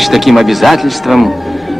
помощь таким обязательствам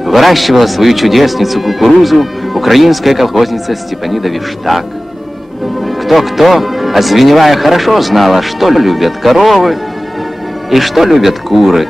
выращивала свою чудесницу кукурузу украинская колхозница Степанида Виштак. Кто-кто, а Звеневая хорошо знала, что любят коровы и что любят куры.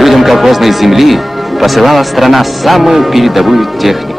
Людям колхозной земли посылала страна самую передовую технику.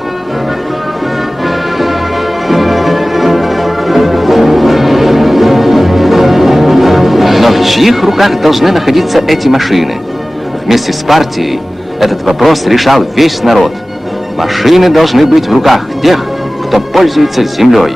Чьих руках должны находиться эти машины? Вместе с партией этот вопрос решал весь народ. Машины должны быть в руках тех, кто пользуется землей.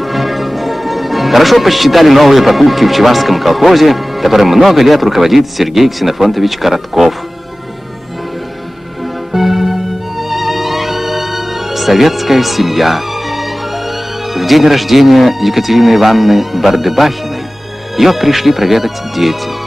Хорошо посчитали новые покупки в Чевашском колхозе, которым много лет руководит Сергей Ксенофонтович Коротков. Советская семья. В день рождения Екатерины Ивановны Бардебахиной ее пришли проведать дети.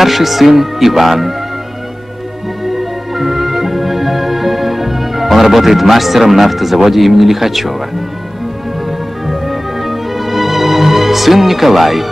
Старший сын Иван. Он работает мастером на автозаводе имени Лихачева. Сын Николай.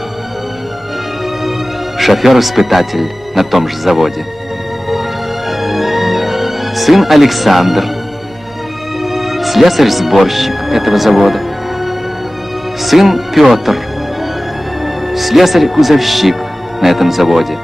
Шофер-испытатель на том же заводе. Сын Александр. Слесарь-сборщик этого завода. Сын Петр. Слесарь-кузовщик на этом заводе.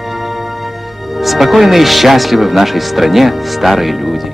Спокойно и счастливы в нашей стране старые люди.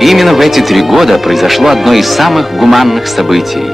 Именно в эти три года произошло одно из самых гуманных событий.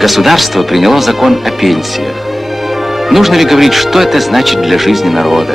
Государство приняло закон о пенсиях. Нужно ли говорить, что это значит для жизни народа?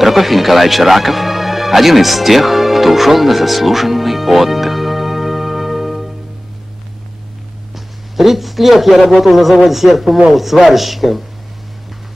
Прокофий Николаевич Раков – один из тех, кто ушел на заслуженный отдых. 30 лет я работал на заводе «Серп и молот» сварщиком.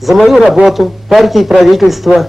За мою работу партия и правительство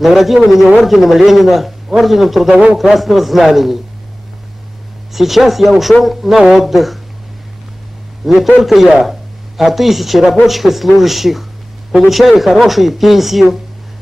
наградило меня орденом Ленина, орденом Трудового Красного Знамени. Сейчас я ушел на отдых. Не только я, а тысячи рабочих и служащих, получая хорошую пенсию,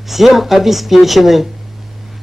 всем обеспечены.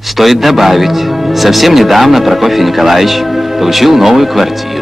Стоит добавить, совсем недавно Прокофий Николаевич получил новую квартиру.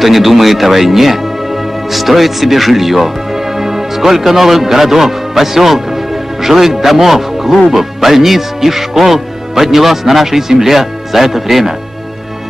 Кто не думает о войне, строит себе жилье. Сколько новых городов, поселков, жилых домов, клубов, больниц и школ поднялось на нашей земле за это время.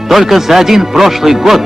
Только за один прошлый год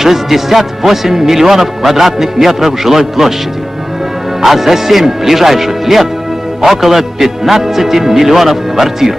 68 миллионов квадратных метров жилой площади, а за 7 ближайших лет около 15 миллионов квартир.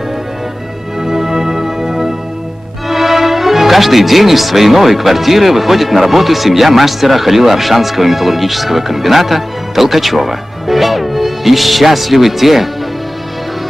Каждый день из своей новой квартиры выходит на работу семья мастера Халила Аршанского металлургического комбината Толкачева. И счастливы те,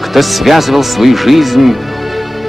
кто связывал свою жизнь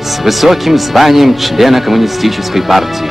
с высоким званием члена коммунистической партии.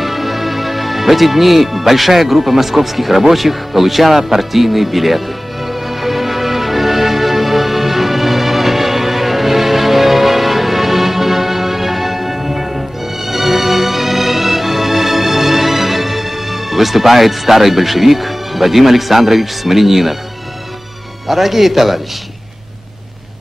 В эти дни большая группа московских рабочих получала партийные билеты. Выступает старый большевик Вадим Александрович Смоленинов. Дорогие товарищи,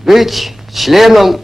быть членом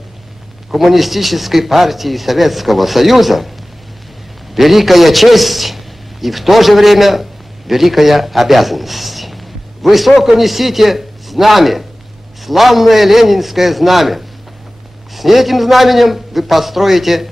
Коммунистической партии Советского Союза – великая честь и в то же время великая обязанность. Высоко несите знамя, славное ленинское знамя. С этим знаменем вы построите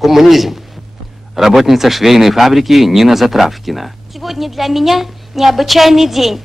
коммунизм. Работница швейной фабрики Нина Затравкина. Сегодня для меня необычайный день.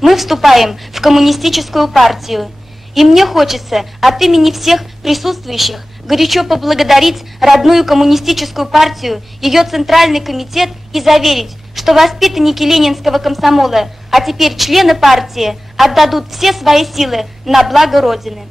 Мы вступаем в коммунистическую партию. И мне хочется от имени всех присутствующих горячо поблагодарить родную коммунистическую партию, ее центральный комитет и заверить, что воспитанники ленинского комсомола, а теперь члены партии, отдадут все свои силы на благо Родины.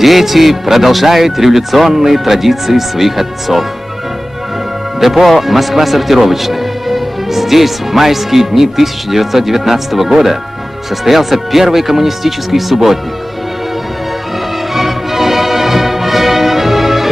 Дети продолжают революционные традиции своих отцов. Депо «Москва сортировочная». Здесь в майские дни 1919 года состоялся первый коммунистический субботник.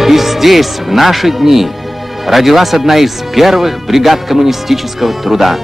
И здесь, в наши дни, родилась одна из первых бригад коммунистического труда.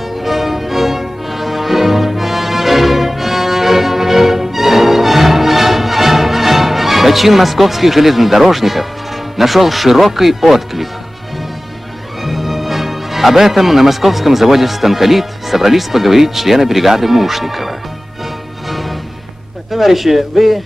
Почин московских железнодорожников нашел широкий отклик. Об этом на московском заводе «Станколит» собрались поговорить члены бригады Мушникова. Товарищи, вы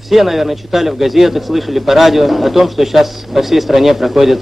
все, наверное, читали в газетах, слышали по радио о том, что сейчас по всей стране проходит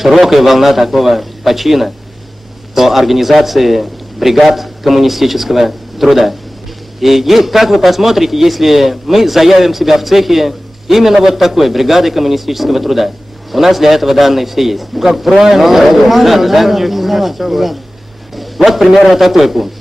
широкая волна такого почина по организации бригад коммунистического труда. И как вы посмотрите, если мы заявим себя в цехе именно вот такой бригады коммунистического труда? У нас для этого данные все есть. Как правильно. Да, да, да. Вот примерно такой пункт.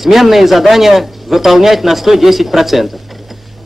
Сменные задания выполнять на 110%.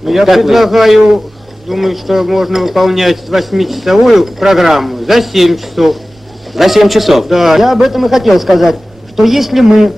Ну, я Как вы? предлагаю, думаю, что можно выполнять 8-часовую программу за 7 часов. За 7 часов. Да. Я об этом и хотел сказать, что если мы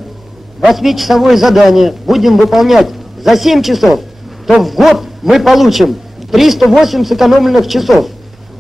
восьмичасовое задание будем выполнять за 7 часов, то в год мы получим 308 сэкономленных часов,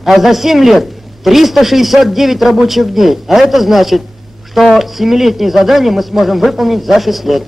а за 7 лет 369 рабочих дней. А это значит, что семилетнее задание мы сможем выполнить за 6 лет.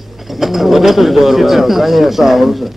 Вот это здорово. Конечно.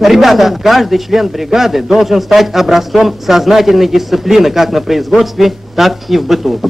Ребята, каждый член бригады должен стать образцом сознательной дисциплины как на производстве, так и в быту.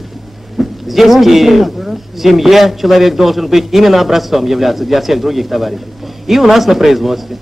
Здесь и в семье человек должен быть именно образцом являться для всех других товарищей. И у нас на производстве.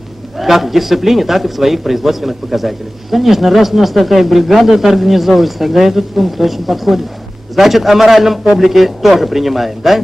Как в дисциплине, так и в своих производственных показателях. Конечно, раз у нас такая бригада это организовывается, тогда этот пункт очень подходит. Значит, о моральном облике тоже принимаем, да?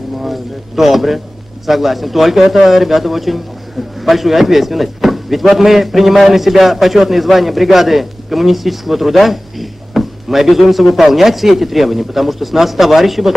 Добре, согласен. Только это, ребята, очень большую ответственность. Ведь вот мы, принимая на себя почетные звания бригады коммунистического труда, мы обязуемся выполнять все эти требования, потому что с нас товарищи вот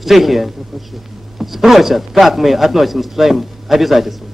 в цехе спросят, как мы относимся к своим обязательствам.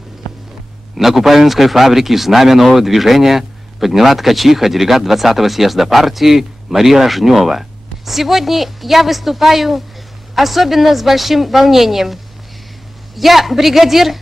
На Купавинской фабрике знамя нового движения подняла ткачиха, делегат 20-го съезда партии Мария Рожнева. Сегодня я выступаю особенно с большим волнением. Я бригадир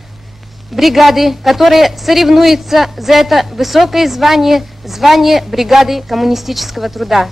бригады, которая соревнуется за это высокое звание, звание бригады коммунистического труда.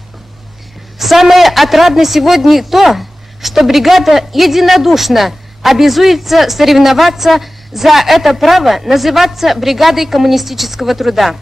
Самое отрадное сегодня то, что бригада единодушно обязуется соревноваться за это право называться бригадой коммунистического труда.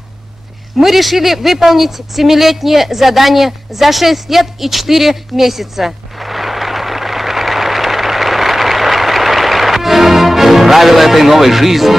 Мы решили выполнить семилетнее задание за 6 лет и 4 месяца. Правила этой новой жизни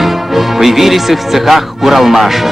появились и в цехах Уралмаша.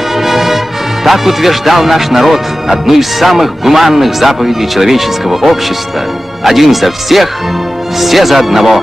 Так утверждал наш народ одну из самых гуманных заповедей человеческого общества. Один за всех, все за одного.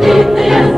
Everything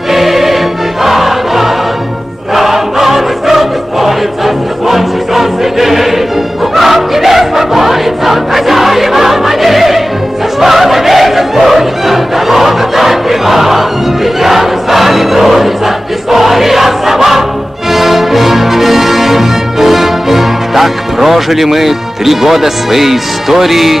прожили мы три года своей истории,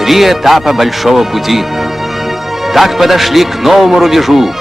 три этапа большого пути. Так подошли к новому рубежу,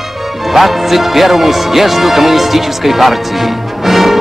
21-му съезду коммунистической партии.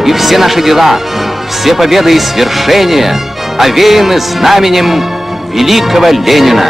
И все наши дела, все победы и свершения овеяны знаменем великого Ленина.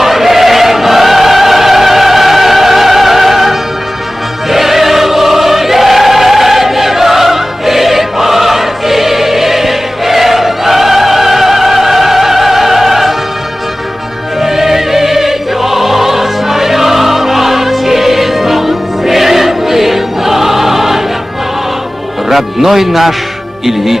Родной наш Ильич.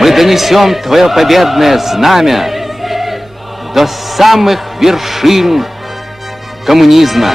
Мы донесем твое победное знамя до самых вершин коммунизма.